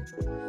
true.